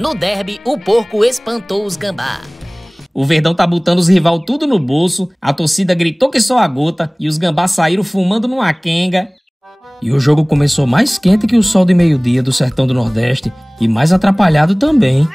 No derby, o porco espantou os gambá. O Verdão tá botando os rival tudo no bolso, a torcida gritou que só a gota e os gambás saíram fumando numa quenga. E o jogo começou mais quente que o sol de meio-dia do sertão do Nordeste e mais atrapalhado também.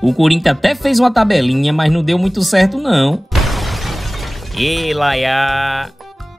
O Corinthians até fez uma tabelinha, mas não deu muito certo não. E Laia.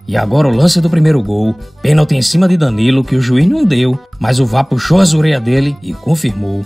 E agora o lance do primeiro gol, pênalti em cima de Danilo que o juiz não deu, mas o VAR puxou as orelhas dele e confirmou.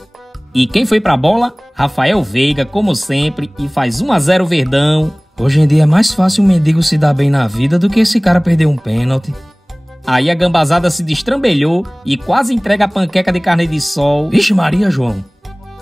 E quem foi pra bola? Rafael Veiga, como sempre, e faz 1 a 0 Verdão. Hoje em dia é mais fácil um mendigo se dar bem na vida do que esse cara perder um pênalti. Aí a gambazada se destrambelhou e quase entrega a panqueca de carne de sol. Vixe Maria, João.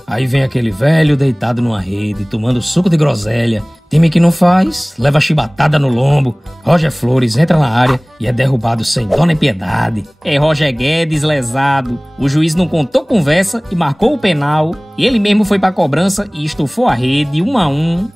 Aí vem aquele velho deitado numa rede, tomando suco de groselha. Time que não faz, leva chibatada no lombo. Roger Flores entra na área e é derrubado sem dó nem piedade. É Roger Guedes lesado. O juiz não contou conversa e marcou o penal. Ele mesmo foi pra cobrança e estufou a rede, um a um.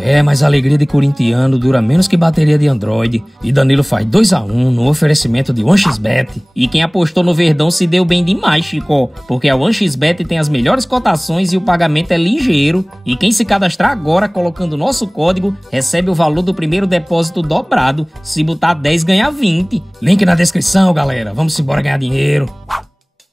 É, mas a alegria de corintiano dura menos que bateria de Android. E Danilo faz 2 a 1 um no oferecimento de 1xBet. E quem apostou no Verdão se deu bem demais, Chico. Porque a 1xBet tem as melhores cotações e o pagamento é ligeiro. E quem se cadastrar agora colocando nosso código recebe o valor do primeiro depósito dobrado. Se botar 10, ganha 20. Link na descrição, galera. Vamos embora ganhar dinheiro.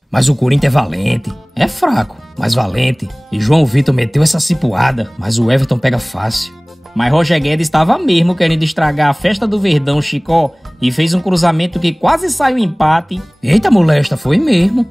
Mas o Corinthians é valente. É fraco, mas valente. E João Vitor meteu essa cipuada, mas o Everton pega fácil. Mas Roger Guedes estava mesmo querendo estragar a festa do Verdão, Chicó, e fez um cruzamento que quase saiu empate. Eita molesta, foi mesmo.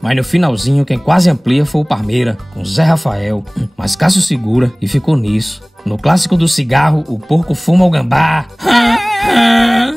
Mas no finalzinho, quem quase amplia foi o Parmeira, com Zé Rafael. Mas Cássio segura e ficou nisso. No clássico do cigarro, o porco fuma o gambá.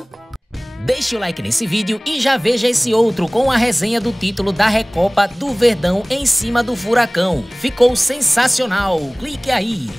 Deixe o like nesse vídeo e já veja esse outro com a resenha do título da Recopa do Verdão em cima do Furacão. Ficou sensacional, clique aí!